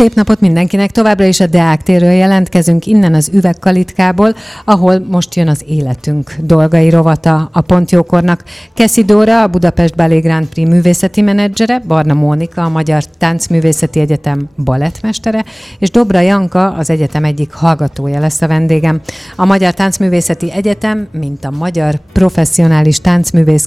Szép napot mindenkinek! Továbbra is a Deák térről jelentkezünk innen az üvegkalitkából, ahol most jön az életünk dolgai rovata a Pontjókornak. Keszi Dóra, a Budapest Ballet Grand Prix művészeti menedzsere, Barna Mónika, a Magyar Táncművészeti Egyetem balettmestere, és Dobra Janka, az egyetem egyik hallgatója lesz a vendégem. A Magyar Táncművészeti Egyetem, mint a Magyar Professzionális Táncművész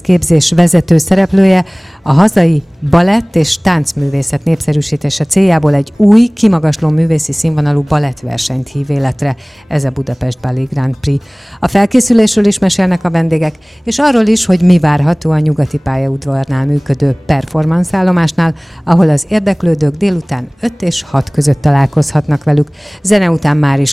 Képzés vezető szereplője, a hazai balett és táncművészet népszerűsítése céljából egy új kimagasló művészi színvonalú balettversenyt hív életre. Ez a Budapest Ballet Grand Prix. A felkészülésről is mesélnek a vendégek, és arról is, hogy mi várható a nyugati pályaudvarnál működő performance állomásnál, ahol az érdeklődők délután 5 és 6 között találkozhatnak velük. Zene után már is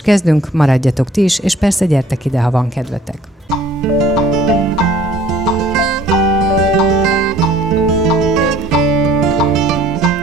kezdünk, maradjatok ti is, és persze gyertek ide, ha van kedvetek.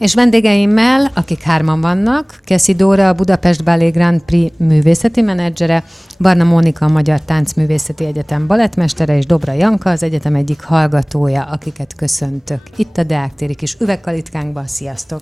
És vendégeimmel, akik hárman vannak, Keszi Dóra, a Budapest Ballet Grand Prix művészeti menedzsere, Barna Mónika, a Magyar Táncművészeti Egyetem balettmestere, és Dobra Janka, az egyetem egyik hallgatója, akiket köszöntök. Itt a Deák téri kis üvegkalitkánkban. Sziasztok!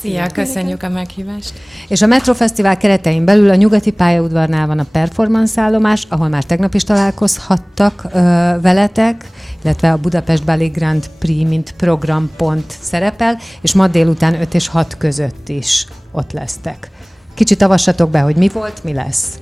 Szia, köszönjük a meghívást. És a Metrofesztivál keretein belül a nyugati pályaudvarnál van a performance állomás, ahol már tegnap is találkozhattak ö, veletek, illetve a Budapest Ballet Grand Prix, mint programpont szerepel, és ma délután 5 és 6 között is ott lesztek. Kicsit avassatok be, hogy mi volt, mi lesz.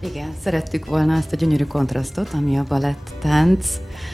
Igen, szerettük volna azt a gyönyörű kontrasztot, ami a balett tánc,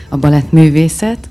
a balett művészet,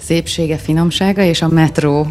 szépsége, finomsága és a metró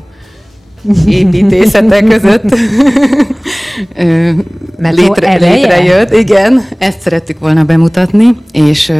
építészete között létre, létrejött. Igen, ezt szerettük volna bemutatni, és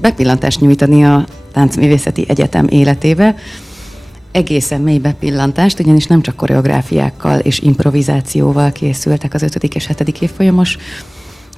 bepillantást nyújtani a Táncművészeti Egyetem életébe. Egészen mély bepillantást, ugyanis nem csak koreográfiákkal és improvizációval készültek az 5. és 7. évfolyamos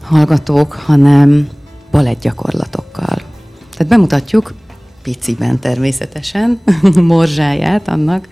hallgatók, hanem balettgyakorlatokkal. Tehát bemutatjuk, piciben természetesen, morzsáját annak,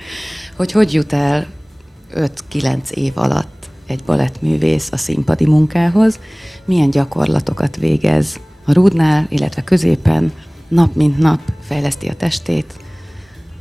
hogy hogy jut el 5-9 év alatt egy balettművész a színpadi munkához, milyen gyakorlatokat végez a rúdnál, illetve középen, nap mint nap fejleszti a testét,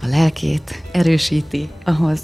a lelkét, erősíti ahhoz,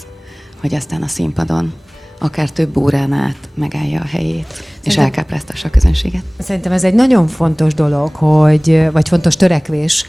hogy aztán a színpadon akár több órán át megállja a helyét, Szerintem, és elkápráztassa a közönséget. Szerintem ez egy nagyon fontos dolog, hogy, vagy fontos törekvés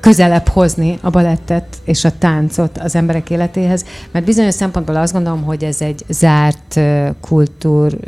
közelebb hozni a balettet és a táncot az emberek életéhez, mert bizonyos szempontból azt gondolom, hogy ez egy zárt kultúr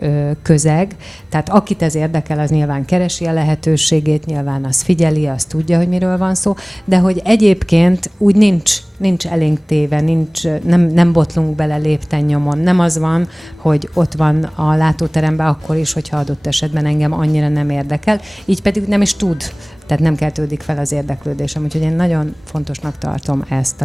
közeg, tehát akit ez érdekel, az nyilván keresi a lehetőségét, nyilván az figyeli, az tudja, hogy miről van szó, de hogy egyébként úgy nincs nincs elénk téve, nincs, nem, nem botlunk bele lépten nyomon. Nem az van, hogy ott van a látóteremben akkor is, hogyha adott esetben engem annyira nem érdekel, így pedig nem is tud, tehát nem keltődik fel az érdeklődésem, úgyhogy én nagyon fontosnak tartom ezt a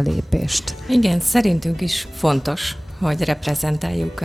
lépést. Igen, szerintünk is fontos, hogy reprezentáljuk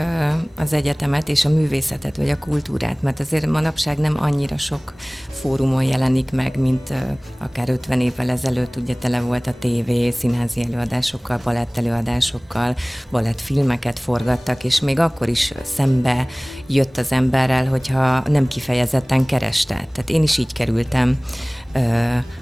az egyetemet és a művészetet, vagy a kultúrát, mert azért manapság nem annyira sok fórumon jelenik meg, mint akár 50 évvel ezelőtt, ugye tele volt a tévé, színházi előadásokkal, balett előadásokkal, balett filmeket forgattak, és még akkor is szembe jött az emberrel, hogyha nem kifejezetten kereste. Tehát én is így kerültem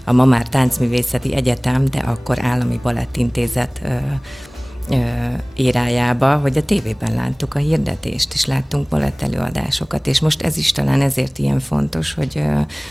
a ma már táncművészeti egyetem, de akkor állami balettintézet érájába, hogy a tévében láttuk a hirdetést, és láttunk balett előadásokat, és most ez is talán ezért ilyen fontos, hogy,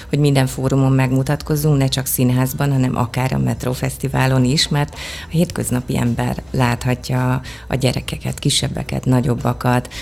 hogy minden fórumon megmutatkozzunk, ne csak színházban, hanem akár a Metro Fesztiválon is, mert a hétköznapi ember láthatja a gyerekeket, kisebbeket, nagyobbakat,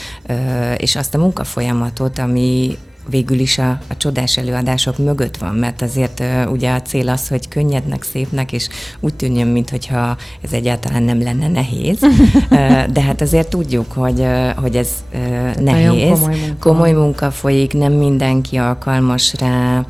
és azt a munkafolyamatot, ami végül is a, a csodás előadások mögött van, mert azért uh, ugye a cél az, hogy könnyednek, szépnek, és úgy tűnjön, mintha ez egyáltalán nem lenne nehéz, uh, de hát azért tudjuk, hogy, uh, hogy ez uh, nehéz. komoly munka. komoly munka folyik, nem mindenki alkalmas rá,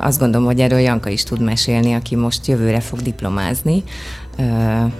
azt gondolom, hogy erről Janka is tud mesélni, aki most jövőre fog diplomázni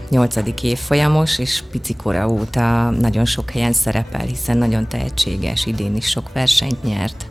nyolcadik évfolyamos, és picikora óta nagyon sok helyen szerepel, hiszen nagyon tehetséges, idén is sok versenyt nyert.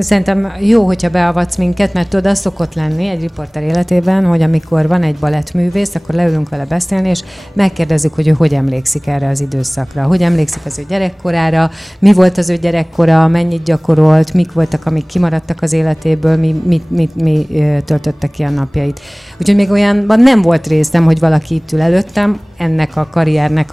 Szerintem jó, hogyha beavatsz minket, mert tudod, az szokott lenni egy riporter életében, hogy amikor van egy balettművész, akkor leülünk vele beszélni, és megkérdezzük, hogy ő hogy emlékszik erre az időszakra, hogy emlékszik az ő gyerekkorára, mi volt az ő gyerekkora, mennyit gyakorolt, mik voltak, amik kimaradtak az életéből, mi, mi, mi, mi töltöttek ki a napjait. Úgyhogy még olyanban nem volt részem, hogy valaki itt ül előttem, ennek a karriernek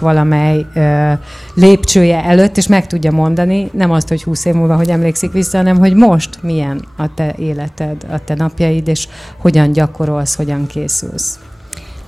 valamely ö, lépcsője előtt, és meg tudja mondani, nem azt, hogy húsz év múlva, hogy emlékszik vissza, hanem hogy most milyen a te életed, a te napjaid, és hogyan gyakorolsz, hogyan készülsz.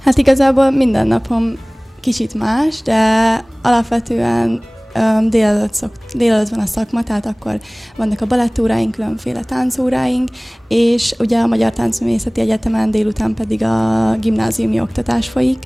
Hát igazából minden napom kicsit más, de alapvetően délelőtt, szok, délelőtt van a szakma, tehát akkor vannak a balettúráink, különféle táncóráink, és ugye a Magyar Táncművészeti Egyetemen délután pedig a gimnáziumi oktatás folyik,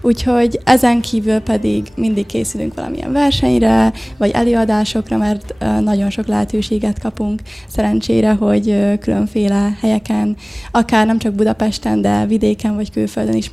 Úgyhogy ezen kívül pedig mindig készülünk valamilyen versenyre, vagy előadásokra, mert nagyon sok lehetőséget kapunk. Szerencsére, hogy különféle helyeken, akár nem csak Budapesten, de vidéken vagy külföldön is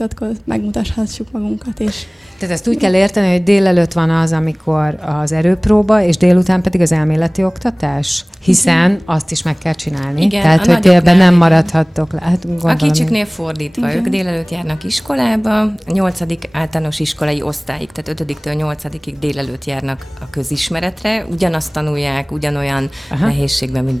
megmutathassuk magunkat. És tehát ezt úgy kell érteni, hogy délelőtt van az, amikor az erőpróba, és délután pedig az elméleti oktatás? Hiszen azt is meg kell csinálni. Igen, Tehát, hogy ebben nem maradhattok le. Hát, a kicsiknél fordítva, Igen. ők délelőtt járnak iskolába, a nyolcadik általános iskolai osztályig, tehát ötödiktől nyolcadikig délelőtt járnak a közismeretre, ugyanazt tanulják, ugyanolyan Aha. nehézségben, mint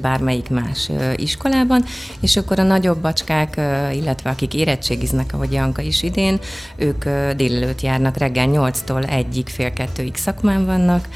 bármelyik más iskolában, és akkor a nagyobb bacskák, illetve akik érettségiznek, ahogy Janka is idén, ők délelőtt járnak reggel 8-tól egyik fél kettőig szakmán vannak,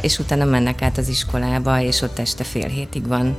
és utána mennek át az iskolába, és ott este fél hétig van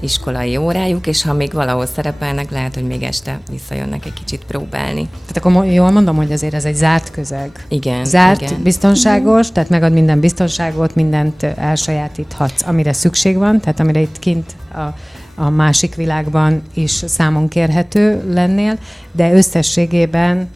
iskolai órájuk, és ha még valahol szerepelnek, lehet, hogy még este visszajönnek egy kicsit próbálni. Tehát akkor jól mondom, hogy azért ez egy zárt közeg. Igen. Zárt, igen. biztonságos, tehát megad minden biztonságot, mindent elsajátíthatsz, amire szükség van, tehát amire itt kint a, a másik világban is számon kérhető lennél, de összességében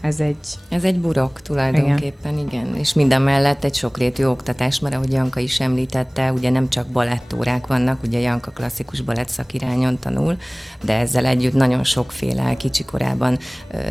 ez egy... Ez egy burok tulajdonképpen, igen. igen. És minden mellett egy sokrétű oktatás, mert ahogy Janka is említette, ugye nem csak balettórák vannak, ugye Janka klasszikus balett szakirányon tanul, de ezzel együtt nagyon sokféle kicsikorában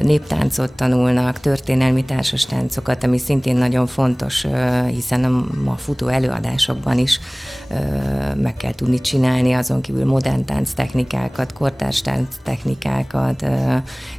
néptáncot tanulnak, történelmi társas táncokat, ami szintén nagyon fontos, hiszen a ma futó előadásokban is meg kell tudni csinálni, azon kívül modern tánc technikákat, kortárs tánc technikákat,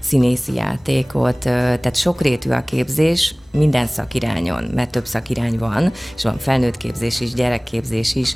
színészi játékot, tehát sokrétű a képzés minden szakirányon, mert több szakirány van, és van felnőtt képzés is, gyerekképzés is,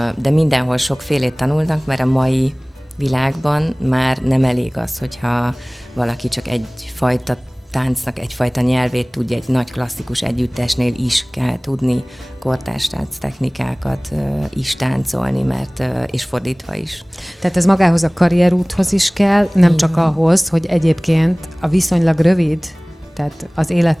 de mindenhol sokfélét tanulnak, mert a mai világban már nem elég az, hogyha valaki csak egyfajta táncnak egyfajta nyelvét tudja egy nagy klasszikus együttesnél is kell tudni kortárs tánc technikákat is táncolni, mert és fordítva is. Tehát ez magához a karrierúthoz is kell, nem csak ahhoz, hogy egyébként a viszonylag rövid, tehát az élet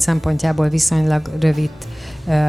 szempontjából viszonylag rövid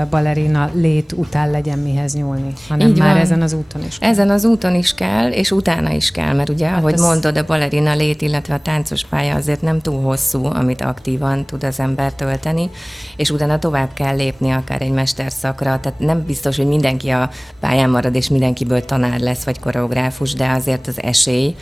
balerina lét után legyen mihez nyúlni, hanem Így már van. ezen az úton is kell. Ezen az úton is kell, és utána is kell, mert ugye, hát ahogy ez... mondod, a balerina lét, illetve a táncos pálya azért nem túl hosszú, amit aktívan tud az ember tölteni, és utána tovább kell lépni akár egy mesterszakra, tehát nem biztos, hogy mindenki a pályán marad, és mindenkiből tanár lesz, vagy koreográfus, de azért az esély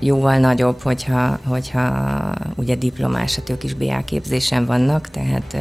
jóval nagyobb, hogyha, hogyha ugye diplomás, hát ők is BA képzésen vannak, tehát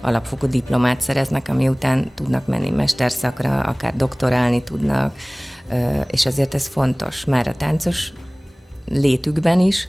alapfokú diplomát szereznek, ami után tudnak menni mesterszakra, akár doktorálni tudnak, és ezért ez fontos már a táncos létükben is,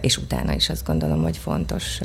és utána is azt gondolom, hogy fontos.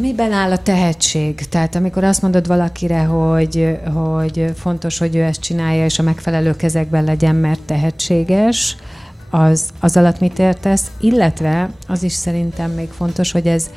Miben áll a tehetség? Tehát amikor azt mondod valakire, hogy, hogy fontos, hogy ő ezt csinálja, és a megfelelő kezekben legyen, mert tehetséges, az, az alatt mit értesz, illetve az is szerintem még fontos, hogy ez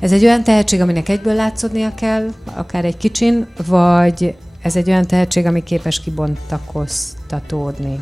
Ez egy olyan tehetség, aminek egyből látszódnia kell, akár egy kicsin, vagy ez egy olyan tehetség, ami képes kibontakoztatódni?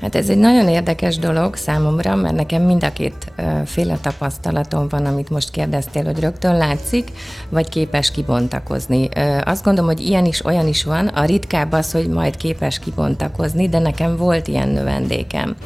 Hát ez egy nagyon érdekes dolog számomra, mert nekem mind a két féle tapasztalatom van, amit most kérdeztél, hogy rögtön látszik, vagy képes kibontakozni. Azt gondolom, hogy ilyen is, olyan is van. A ritkább az, hogy majd képes kibontakozni, de nekem volt ilyen növendékem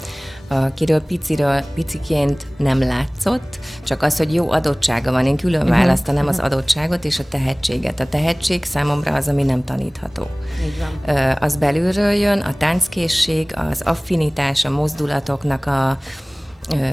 akiről piciről, piciként nem látszott, csak az, hogy jó adottsága van. Én külön uh-huh. választanám uh-huh. az adottságot és a tehetséget. A tehetség számomra az, ami nem tanítható. Így van. Az belülről jön, a tánckészség, az affinitás, a mozdulatoknak a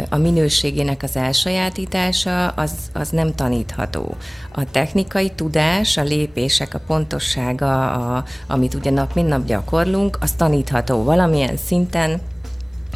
a minőségének az elsajátítása az, az nem tanítható. A technikai tudás, a lépések, a pontossága, a, amit ugye nap mint nap gyakorlunk, az tanítható valamilyen szinten,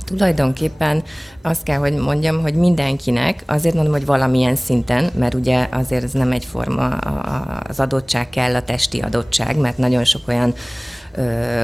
tulajdonképpen azt kell, hogy mondjam, hogy mindenkinek, azért mondom, hogy valamilyen szinten, mert ugye azért ez nem egyforma az adottság kell, a testi adottság, mert nagyon sok olyan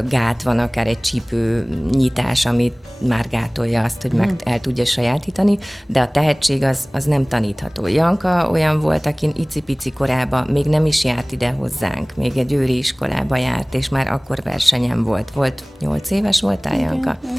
gát van, akár egy csípő nyitás, amit már gátolja azt, hogy meg hmm. el tudja sajátítani, de a tehetség az, az nem tanítható. Janka olyan volt, aki icipici korában még nem is járt ide hozzánk, még egy őri iskolába járt, és már akkor versenyen volt. Volt, nyolc éves voltál, Janka? Okay.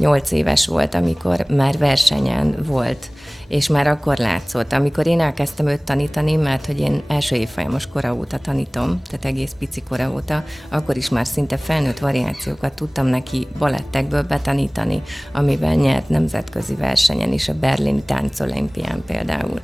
8 éves volt, amikor már versenyen volt, és már akkor látszott. Amikor én elkezdtem őt tanítani, mert hogy én első évfolyamos kora óta tanítom, tehát egész pici kora óta, akkor is már szinte felnőtt variációkat tudtam neki balettekből betanítani, amiben nyert nemzetközi versenyen is, a berlini táncolimpián például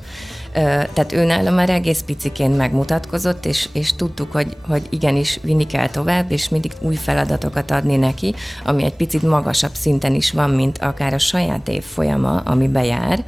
tehát ő nála már egész piciként megmutatkozott, és, és tudtuk, hogy, hogy igenis vinni kell tovább, és mindig új feladatokat adni neki, ami egy picit magasabb szinten is van, mint akár a saját évfolyama, ami bejár,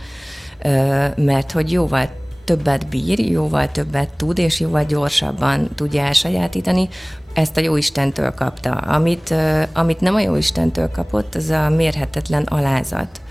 mert hogy jóval többet bír, jóval többet tud, és jóval gyorsabban tudja elsajátítani. Ezt a Jóistentől kapta. Amit, amit nem a Jóistentől kapott, az a mérhetetlen alázat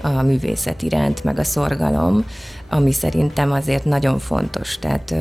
a művészet iránt, meg a szorgalom, ami szerintem azért nagyon fontos. Tehát,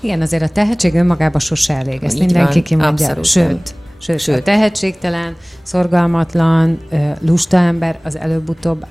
Igen, azért a tehetség önmagában sose elég, ezt mindenki van, kimondja. Abszolút. Sőt, Sőt, Sőt, a tehetségtelen, szorgalmatlan, lusta ember az előbb-utóbb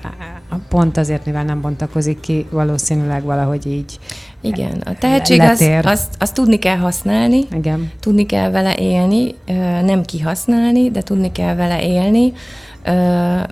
pont azért, mivel nem bontakozik ki, valószínűleg valahogy így igen, a tehetség az, azt, azt tudni kell használni, Igen. tudni kell vele élni, nem kihasználni, de tudni kell vele élni,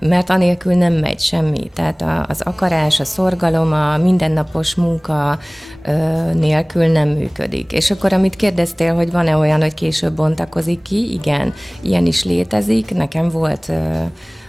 mert anélkül nem megy semmi. Tehát az akarás, a szorgalom, a mindennapos munka nélkül nem működik. És akkor, amit kérdeztél, hogy van-e olyan, hogy később bontakozik ki, igen, ilyen is létezik. Nekem volt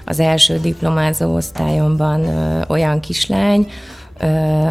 az első diplomázó osztályomban olyan kislány,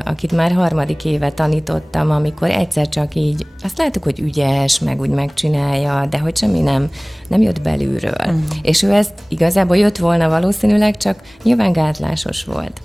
akit már harmadik éve tanítottam, amikor egyszer csak így, azt láttuk, hogy ügyes, meg úgy megcsinálja, de hogy semmi nem, nem jött belülről. Uh-huh. És ő ezt igazából jött volna valószínűleg, csak nyilván gátlásos volt.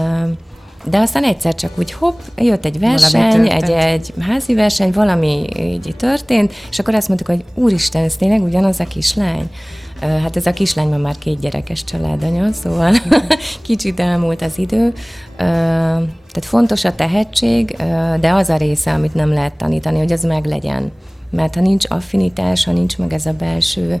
De aztán egyszer csak úgy hopp, jött egy verseny, egy, egy házi verseny, valami így történt, és akkor azt mondtuk, hogy úristen, ez tényleg ugyanaz a kislány. Hát ez a kislány ma már két gyerekes családanya, szóval kicsit elmúlt az idő. Tehát fontos a tehetség, de az a része, amit nem lehet tanítani, hogy az meglegyen. Mert ha nincs affinitás, ha nincs meg ez a belső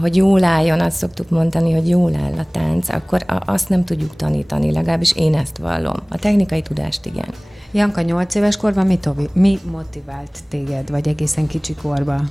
hogy jól álljon, azt szoktuk mondani, hogy jól áll a tánc, akkor azt nem tudjuk tanítani, legalábbis én ezt vallom. A technikai tudást igen. Janka, 8 éves korban mi, mi motivált téged, vagy egészen kicsi korban?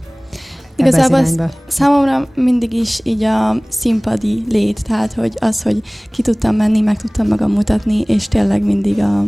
Igazából számomra mindig is így a színpadi lét, tehát hogy az, hogy ki tudtam menni, meg tudtam magam mutatni, és tényleg mindig a,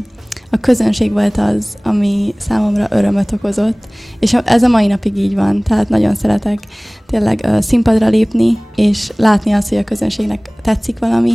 a közönség volt az, ami számomra örömöt okozott, és ez a mai napig így van, tehát nagyon szeretek tényleg uh, színpadra lépni, és látni azt, hogy a közönségnek tetszik valami,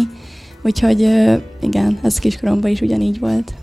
úgyhogy uh, igen, ez kiskoromban is ugyanígy volt.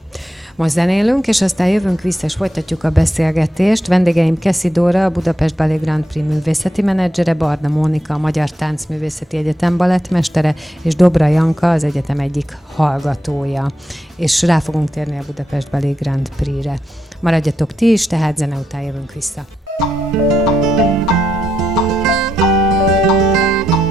Most zenélünk, és aztán jövünk vissza, és folytatjuk a beszélgetést. Vendégeim Keszi Dóra, a Budapest Ballet Grand Prix művészeti menedzsere, Barna Mónika, a Magyar Táncművészeti Egyetem balettmestere, és Dobra Janka, az egyetem egyik hallgatója. És rá fogunk térni a Budapest Ballet Grand Prix-re. Maradjatok ti is, tehát zene után jövünk vissza.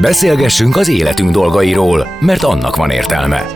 Beszélgessünk az életünk dolgairól, mert annak van értelme.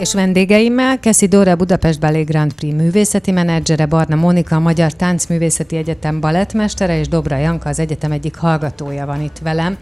És vendégeimmel Keszi Dóra Budapest Ballet Grand Prix művészeti menedzsere, Barna Monika, Magyar Táncművészeti Egyetem balettmestere, és Dobra Janka, az egyetem egyik hallgatója van itt velem.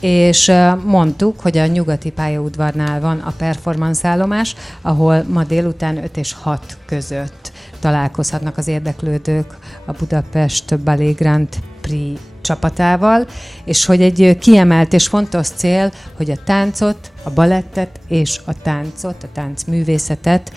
És mondtuk, hogy a nyugati pályaudvarnál van a performance állomás, ahol ma délután 5 és 6 között találkozhatnak az érdeklődők a Budapest Ballet Grand Prix csapatával, és hogy egy kiemelt és fontos cél, hogy a táncot, a balettet és a táncot, a táncművészetet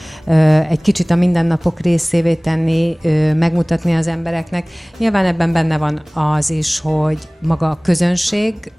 egy kicsit a mindennapok részévé tenni, megmutatni az embereknek. Nyilván ebben benne van az is, hogy maga a közönség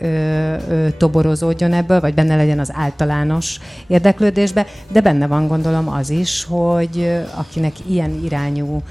toborozódjon ebből, vagy benne legyen az általános érdeklődésbe, de benne van gondolom az is, hogy akinek ilyen irányú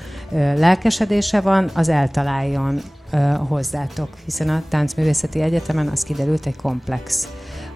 lelkesedése van, az eltaláljon hozzátok, hiszen a Táncművészeti Egyetemen az kiderült, egy komplex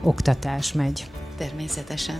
oktatás megy. Természetesen.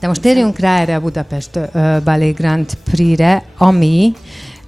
De most térjünk rá erre a Budapest uh, Ballet Grand Prix-re, ami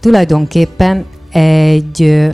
tulajdonképpen egy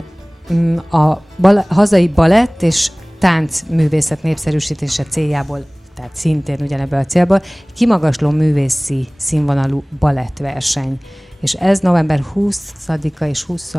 a bal- hazai balett és táncművészet népszerűsítése céljából tehát szintén ugyanebből a célból, kimagasló művészi színvonalú balettverseny. És ez november 20-a és 20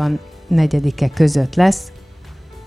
4-e között lesz,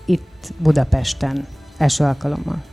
itt Budapesten, első alkalommal.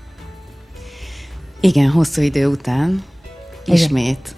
Igen, hosszú idő után Igen. ismét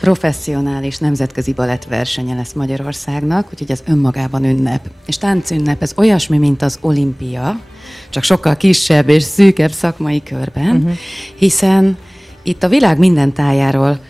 professzionális nemzetközi balettversenye lesz Magyarországnak, úgyhogy ez önmagában ünnep. És táncünnep ez olyasmi, mint az olimpia, csak sokkal kisebb és szűkebb szakmai körben, uh-huh. hiszen itt a világ minden tájáról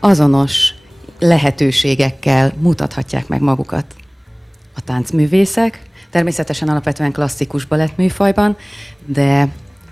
azonos lehetőségekkel mutathatják meg magukat a táncművészek, természetesen alapvetően klasszikus balettműfajban, de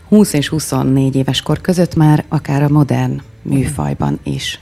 20 és 24 éves kor között már akár a modern műfajban is.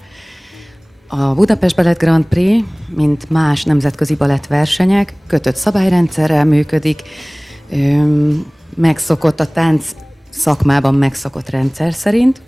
A Budapest Ballet Grand Prix, mint más nemzetközi balettversenyek, kötött szabályrendszerrel működik, megszokott a tánc szakmában megszokott rendszer szerint,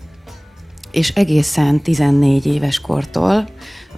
és egészen 14 éves kortól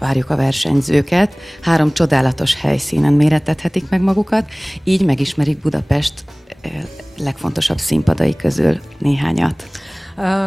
várjuk a versenyzőket. Három csodálatos helyszínen méretethetik meg magukat, így megismerik Budapest eh, legfontosabb színpadai közül néhányat.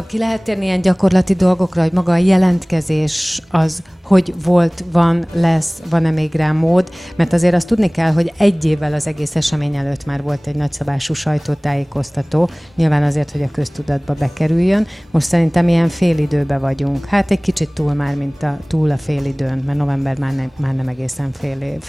Ki lehet térni ilyen gyakorlati dolgokra, hogy maga a jelentkezés az hogy volt, van, lesz, van-e még rá mód, mert azért azt tudni kell, hogy egy évvel az egész esemény előtt már volt egy nagyszabású sajtótájékoztató, nyilván azért, hogy a köztudatba bekerüljön. Most szerintem ilyen félidőbe vagyunk. Hát egy kicsit túl már, mint a, túl a félidőn, mert november már, ne, már nem egészen fél év.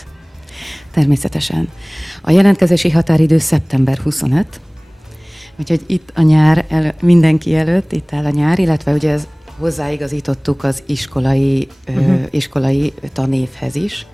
Természetesen. A jelentkezési határidő szeptember 25, Úgyhogy itt a nyár el, mindenki előtt, itt áll a nyár, illetve ugye ez hozzáigazítottuk az iskolai, uh-huh. ö, iskolai tanévhez is,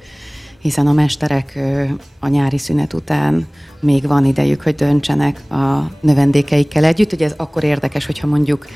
hiszen a mesterek ö, a nyári szünet után még van idejük, hogy döntsenek a növendékeikkel együtt. Ugye ez akkor érdekes, hogyha mondjuk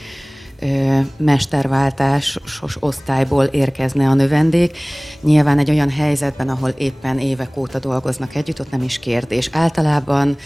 ö, mesterváltásos osztályból érkezne a növendék. Nyilván egy olyan helyzetben, ahol éppen évek óta dolgoznak együtt, ott nem is kérdés. Általában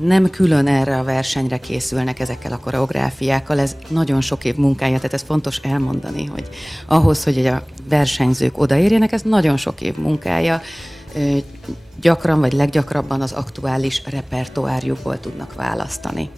nem külön erre a versenyre készülnek ezekkel a koreográfiákkal, ez nagyon sok év munkája, tehát ez fontos elmondani, hogy ahhoz, hogy a versenyzők odaérjenek, ez nagyon sok év munkája, gyakran vagy leggyakrabban az aktuális repertoárjukból tudnak választani.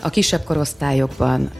A kisebb korosztályokban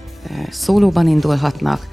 szólóban indulhatnak,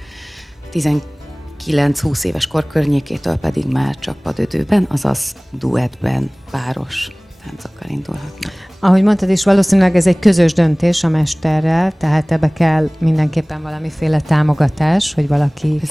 19-20 éves kor környékétől pedig már csak padödőben, azaz duettben, páros táncokkal indulhatnak. Ahogy mondtad is, valószínűleg ez egy közös döntés a mesterrel, tehát ebbe kell mindenképpen valamiféle támogatás, hogy valaki,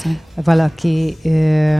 valaki ö,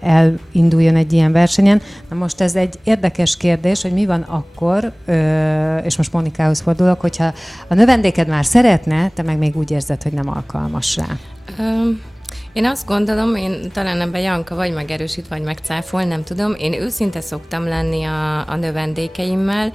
elinduljon egy ilyen versenyen. Na most ez egy érdekes kérdés, hogy mi van akkor, ö, és most Monikához fordulok, hogyha a növendéked már szeretne, te meg még úgy érzed, hogy nem alkalmas rá. Um én azt gondolom, én talán ebben Janka vagy megerősít, vagy megcáfol, nem tudom. Én őszinte szoktam lenni a, a növendékeimmel,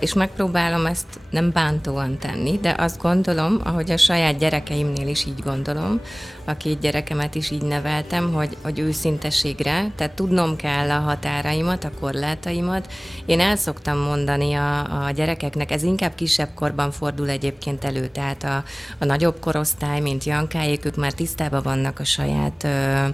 és megpróbálom ezt nem bántóan tenni, de azt gondolom, ahogy a saját gyerekeimnél is így gondolom, a két gyerekemet is így neveltem, hogy, hogy őszintességre, tehát tudnom kell a határaimat, a korlátaimat. Én el szoktam mondani a, a gyerekeknek, ez inkább kisebb korban fordul egyébként elő, tehát a, a nagyobb korosztály, mint Jankáék, ők már tisztában vannak a saját ö,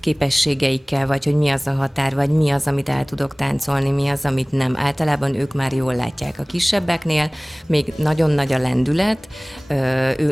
képességeikkel, vagy hogy mi az a határ, vagy mi az, amit el tudok táncolni, mi az, amit nem. Általában ők már jól látják a kisebbeknél, még nagyon nagy a lendület,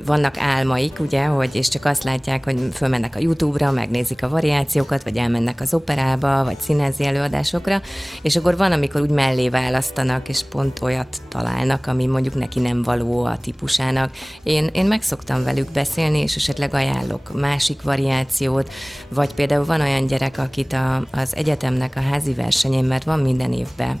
vannak álmaik, ugye, hogy és csak azt látják, hogy fölmennek a YouTube-ra, megnézik a variációkat, vagy elmennek az operába, vagy színházi előadásokra, és akkor van, amikor úgy mellé választanak, és pont olyat találnak, ami mondjuk neki nem való a típusának. Én, én meg szoktam velük beszélni, és esetleg ajánlok másik variációt, vagy például van olyan gyerek, akit a, az egyetemnek a házi versenyén, mert van minden évben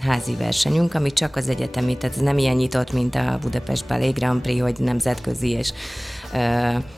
házi versenyünk, ami csak az egyetemi, tehát ez nem ilyen nyitott, mint a Budapest Ballet Grand Prix, hogy nemzetközi és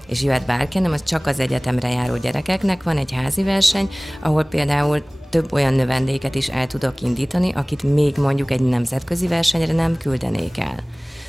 és jöhet bárki, nem az csak az egyetemre járó gyerekeknek van egy házi verseny, ahol például több olyan növendéket is el tudok indítani, akit még mondjuk egy nemzetközi versenyre nem küldenék el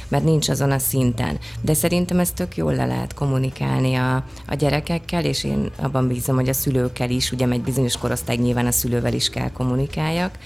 mert nincs azon a szinten. De szerintem ezt tök jól le lehet kommunikálni a, a gyerekekkel, és én abban bízom, hogy a szülőkkel is, ugye egy bizonyos korosztály nyilván a szülővel is kell kommunikáljak,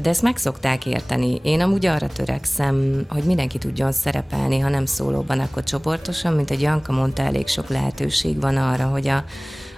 de ezt meg szokták érteni. Én amúgy arra törekszem, hogy mindenki tudjon szerepelni, ha nem szólóban, akkor csoportosan, mint egy Janka mondta, elég sok lehetőség van arra, hogy a,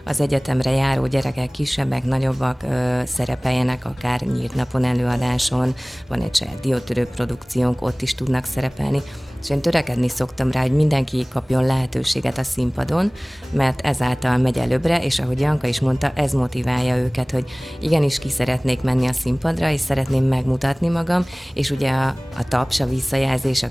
az egyetemre járó gyerekek, kisebbek, nagyobbak ö, szerepeljenek, akár nyílt napon előadáson, van egy saját diótörő produkciónk, ott is tudnak szerepelni. És én törekedni szoktam rá, hogy mindenki kapjon lehetőséget a színpadon, mert ezáltal megy előbbre, és ahogy Janka is mondta, ez motiválja őket, hogy igenis ki szeretnék menni a színpadra, és szeretném megmutatni magam, és ugye a, a taps, a visszajelzés a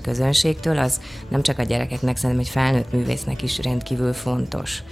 közönségtől, az nem csak a gyerekeknek, szerintem egy felnőtt művésznek is rendkívül fontos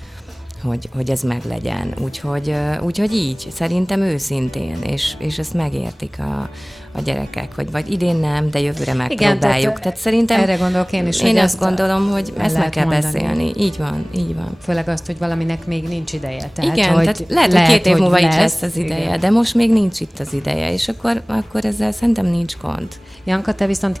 hogy, hogy ez meglegyen. Úgyhogy, úgyhogy így, szerintem őszintén, és, és ezt megértik a, a gyerekek, hogy vagy idén nem, de jövőre megpróbáljuk. Igen, tehát, tehát szerintem erre gondolok én is. Én azt gondolom, hogy ezt meg kell mondani. beszélni. Így van, így van. Főleg azt, hogy valaminek még nincs ideje. Tehát, Igen, hogy tehát lehet, lehet, hogy két év múlva lesz, itt lesz az ideje, igen. de most még nincs itt az ideje, és akkor, akkor ezzel szerintem nincs gond. Janka, te viszont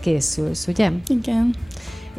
készülsz, ugye? Igen.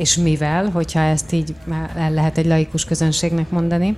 És mivel, hogyha ezt így el lehet egy laikus közönségnek mondani?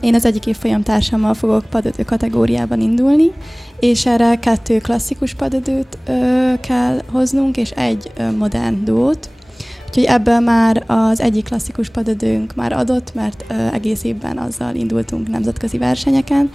Én az egyik évfolyam társammal fogok padödő kategóriában indulni, és erre kettő klasszikus padödőt kell hoznunk, és egy modern duót. Úgyhogy ebből már az egyik klasszikus padödőnk már adott, mert egész évben azzal indultunk nemzetközi versenyeken,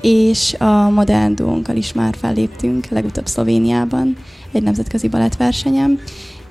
és a modern duónkkal is már felléptünk, legutóbb Szlovéniában egy nemzetközi balettversenyem,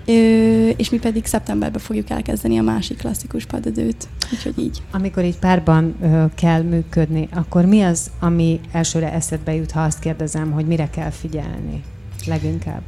Ö, és mi pedig szeptemberben fogjuk elkezdeni a másik klasszikus padödőt. Úgyhogy így. Amikor így párban ö, kell működni, akkor mi az, ami elsőre eszedbe jut, ha azt kérdezem, hogy mire kell figyelni leginkább?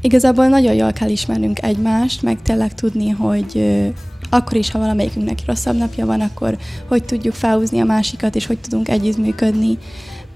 Igazából nagyon jól kell ismernünk egymást, meg tényleg tudni, hogy ö, akkor is, ha valamelyikünknek rosszabb napja van, akkor hogy tudjuk felhúzni a másikat, és hogy tudunk együttműködni.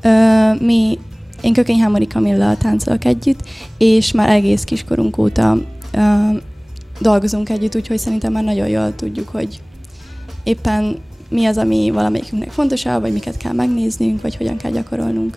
Ö, mi én Kökény Hámori Kamilla táncolok együtt, és már egész kiskorunk óta dolgozunk együtt, úgyhogy szerintem már nagyon jól tudjuk, hogy éppen mi az, ami valamelyikünknek fontosabb, vagy miket kell megnéznünk, vagy hogyan kell gyakorolnunk.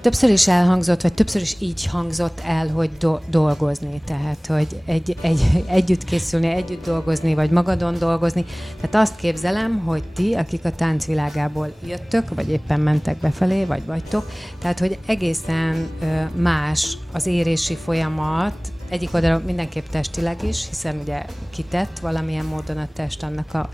Többször is elhangzott, vagy többször is így hangzott el, hogy do- dolgozni, tehát hogy egy, egy, együtt készülni, együtt dolgozni, vagy magadon dolgozni. Tehát azt képzelem, hogy ti, akik a táncvilágából jöttök, vagy éppen mentek befelé, vagy vagytok, tehát hogy egészen más az érési folyamat, egyik oldalon mindenképp testileg is, hiszen ugye kitett valamilyen módon a test annak a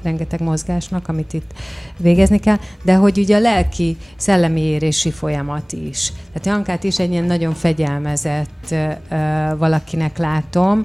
rengeteg mozgásnak, amit itt végezni kell, de hogy ugye a lelki, szellemi érési folyamat is. Tehát Jankát is egy ilyen nagyon fegyelmezett uh, valakinek látom,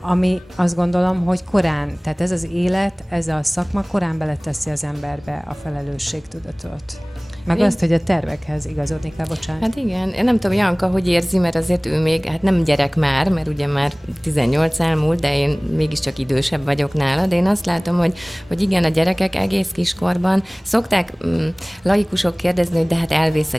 ami azt gondolom, hogy korán, tehát ez az élet, ez a szakma korán beleteszi az emberbe a felelősségtudatot. Meg Én... azt, hogy a tervekhez igazodni kell, bocsánat. Hát igen, én nem tudom, Janka, hogy érzi, mert azért ő még, hát nem gyerek már, mert ugye már 18 elmúlt, de én mégiscsak idősebb vagyok nála, de én azt látom, hogy, hogy igen, a gyerekek egész kiskorban szokták mm, laikusok kérdezni, hogy de hát elvész a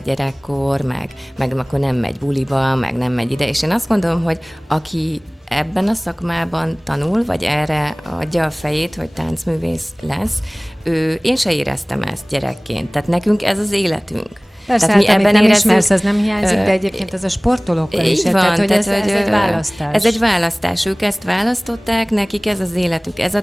gyerekkor, meg, meg akkor nem megy buliba, meg nem megy ide, és én azt gondolom, hogy aki ebben a szakmában tanul, vagy erre adja a fejét, hogy táncművész lesz, ő, én se éreztem ezt gyerekként. Tehát nekünk ez az életünk. Persze, tehát hát, mi ebben nem érezzük, ismersz, az nem hiányzik, de egyébként ez a sportolókkal is. Van, tehát, hogy ez, ez, egy választás. Ez egy választás. Ők ezt választották, nekik ez az életük, ez a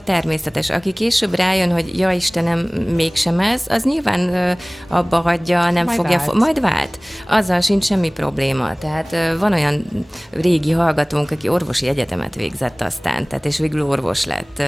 természetes. Aki később rájön, hogy ja Istenem, mégsem ez, az nyilván abba hagyja, nem majd fogja, vált. majd vált. Azzal sincs semmi probléma. Tehát van olyan régi hallgatónk, aki orvosi egyetemet végzett aztán, tehát és végül orvos lett.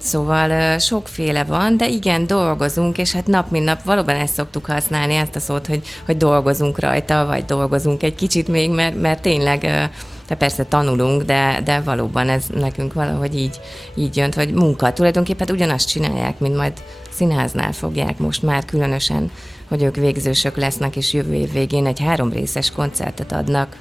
Szóval sokféle van, de igen, dolgozunk, és hát nap mint nap valóban ezt szoktuk használni, ezt a szót, hogy, hogy dolgozunk rajta, vagy dolgozunk egy kicsit még, mert, mert tényleg de persze tanulunk, de, de valóban ez nekünk valahogy így, így jön, hogy munka. Tulajdonképpen ugyanazt csinálják, mint majd színháznál fogják most már különösen, hogy ők végzősök lesznek, és jövő év végén egy három részes koncertet adnak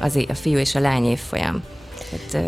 az a fiú és a lány évfolyam. Tehát,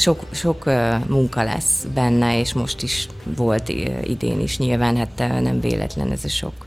sok, sok munka lesz benne, és most is volt idén is nyilván, hát nem véletlen ez a sok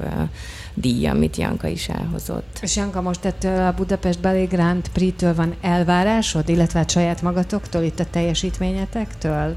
díj, amit Janka is elhozott. És Janka, most ettől a Budapest Ballet Grand Prix-től van elvárásod, illetve hát saját magatoktól, itt a teljesítményetektől?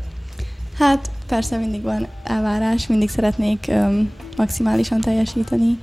Hát persze mindig van elvárás, mindig szeretnék öm, maximálisan teljesíteni.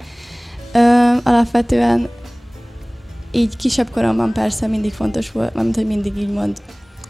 Öm, alapvetően így kisebb koromban persze mindig fontos volt, mint hogy mindig így mond,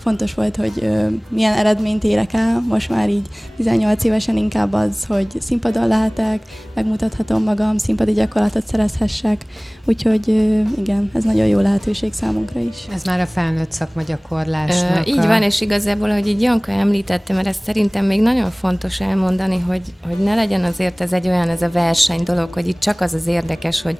fontos volt, hogy ö, milyen eredményt érek el. Most már így 18 évesen inkább az, hogy színpadon lehetek, megmutathatom magam, színpadi gyakorlatot szerezhessek. Úgyhogy ö, igen, ez nagyon jó lehetőség számunkra is. Ez már a felnőtt szakma gyakorlásnak. Ö, így a... van, és igazából, hogy így Janka említette, mert ezt szerintem még nagyon fontos elmondani, hogy, hogy ne legyen azért ez egy olyan, ez a verseny dolog, hogy itt csak az az érdekes, hogy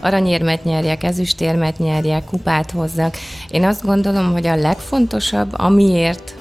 aranyérmet nyerjek, ezüstérmet nyerjek, kupát hozzak. Én azt gondolom, hogy a legfontosabb amiért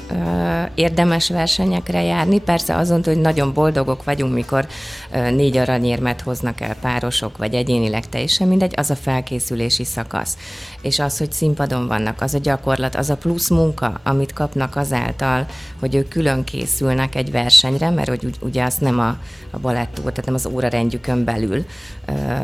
érdemes versenyekre járni. Persze azon, hogy nagyon boldogok vagyunk, mikor négy aranyérmet hoznak el párosok, vagy egyénileg teljesen mindegy, az a felkészülési szakasz. És az, hogy színpadon vannak, az a gyakorlat, az a plusz munka, amit kapnak azáltal, hogy ők külön készülnek egy versenyre, mert hogy ugye azt nem a, a balettó, tehát nem az órarendjükön belül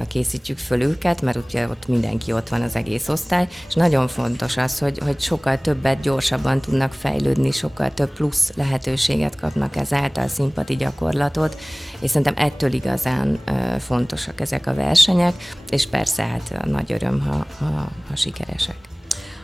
készítjük föl őket, mert ugye ott mindenki ott van az egész osztály, és nagyon fontos az, hogy, hogy sokkal többet gyorsabban tudnak fejlődni, sokkal több plusz lehetőséget kapnak ezáltal színpadi gyakorlatot, és szerintem ettől igazán fontosak ezek a versenyek, és persze hát nagy öröm, ha, ha, ha sikeresek.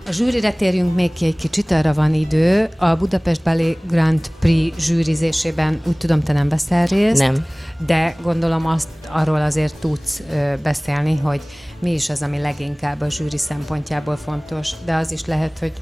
A zsűrire térjünk még ki egy kicsit, arra van idő. A Budapest Ballet Grand Prix zsűrizésében úgy tudom, te nem veszel részt. Nem. De gondolom azt arról azért tudsz ö, beszélni, hogy mi is az, ami leginkább a zsűri szempontjából fontos, de az is lehet, hogy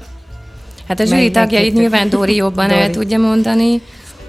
Hát a zsűri tagjait nyilván Dóri jobban Dóri. el tudja mondani.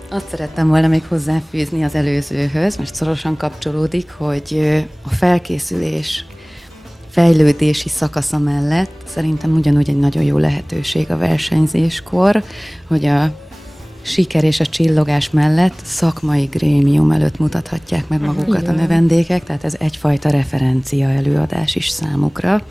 Azt szerettem volna még hozzáfűzni az előzőhöz, most szorosan kapcsolódik, hogy a felkészülés fejlődési szakasza mellett szerintem ugyanúgy egy nagyon jó lehetőség a versenyzéskor, hogy a siker és a csillogás mellett szakmai grémium előtt mutathatják meg magukat a növendékek, tehát ez egyfajta referencia előadás is számukra,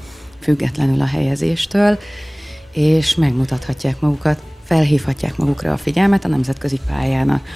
függetlenül a helyezéstől, és megmutathatják magukat, felhívhatják magukra a figyelmet a nemzetközi pályának.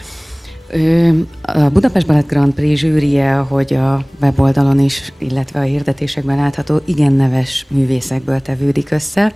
A Budapest Ballet Grand Prix zsűrie, ahogy a weboldalon is, illetve a hirdetésekben látható, igen neves művészekből tevődik össze.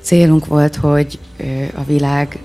Célunk volt, hogy a világ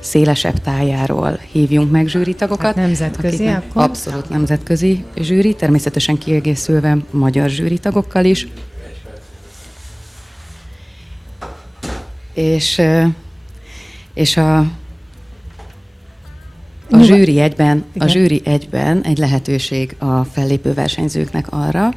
szélesebb tájáról hívjunk meg zsűritagokat. Hát nemzetközi akkor? Abszolút nemzetközi zsűri, természetesen kiegészülve magyar zsűritagokkal is. És, és a a zsűri egyben, a zsűri egyben egy lehetőség a fellépő versenyzőknek arra,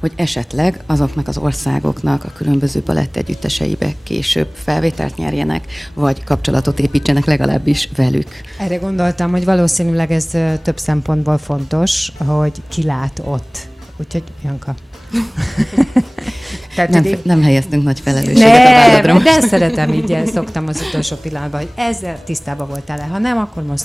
hogy esetleg azoknak az országoknak a különböző balett együtteseibe később felvételt nyerjenek, vagy kapcsolatot építsenek legalábbis velük. Erre gondoltam, hogy valószínűleg ez több szempontból fontos, hogy ki lát ott. Úgyhogy Janka. Tehát, nem, így... nem helyeztünk nagy felelősséget nem, a válladra De szeretem így, szoktam az utolsó pillanatban, hogy ezzel tisztában voltál-e. Ha nem, akkor most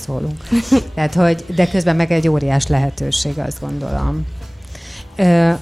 szólunk. Tehát, hogy, de közben meg egy óriás lehetőség, azt gondolom.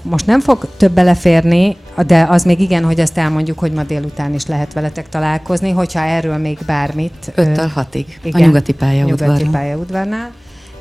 Most nem fog több beleférni, de az még igen, hogy ezt elmondjuk, hogy ma délután is lehet veletek találkozni, hogyha erről még bármit. Öttől hatig, igen, a nyugati pályaudvarnál. Nyugati pályaudvarnál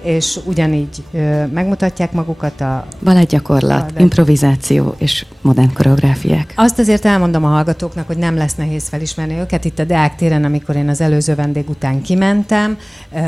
és ugyanígy ö, megmutatják magukat a... Balettgyakorlat, a improvizáció és modern koreográfiák. Azt azért elmondom a hallgatóknak, hogy nem lesz nehéz felismerni őket. Itt a Deák téren, amikor én az előző vendég után kimentem, ö,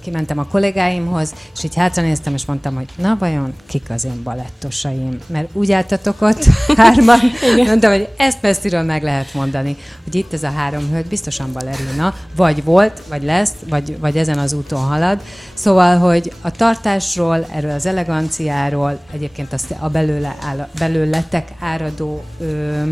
kimentem a kollégáimhoz, és így néztem, és mondtam, hogy na vajon kik az én balettosaim? Mert úgy álltatok ott hárman, mondtam, hogy ezt messziről meg lehet mondani, hogy itt ez a három hölgy biztosan balerina, vagy volt, vagy lesz, vagy, vagy ezen az úton halad. Szóval, hogy a tartásról, erről az eleganciáról, egyébként azt a belőle áll, belőletek áradó ö,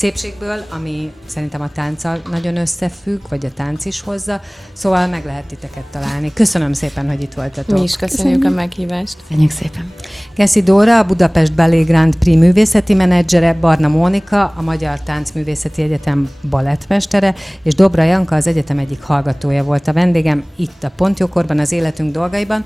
szépségből, ami szerintem a tánccal nagyon összefügg, vagy a tánc is hozza, szóval meg lehet titeket találni. Köszönöm szépen, hogy itt voltatok. Mi is köszönjük, köszönjük. a meghívást. Köszönjük szépen. Keszi Dóra, a Budapest Ballet Grand Prix művészeti menedzsere, Barna Mónika, a Magyar Táncművészeti Egyetem balettmestere, és Dobra Janka az egyetem egyik hallgatója volt a vendégem itt a Pontjókorban, az életünk dolgaiban.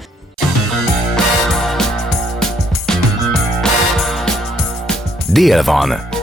Dél van.